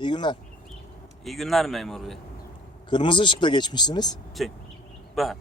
İyi günler. İyi günler memur bey. Kırmızı ışıkla geçmişsiniz. Kim? Ben.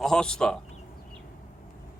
Asla.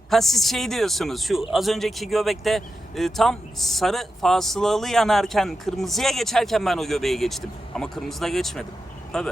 Ha siz şey diyorsunuz şu az önceki göbekte e, tam sarı fasılalı yanarken kırmızıya geçerken ben o göbeğe geçtim. Ama kırmızıda geçmedim. Tabi.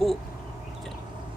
Bu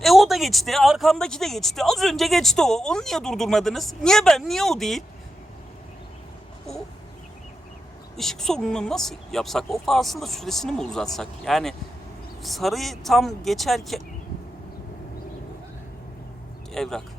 e o da geçti, arkamdaki de geçti. Az önce geçti o. Onu niye durdurmadınız? Niye ben, niye o değil? O ışık sorununu nasıl yapsak? O fasıla süresini mi uzatsak? Yani sarıyı tam geçerken evrak.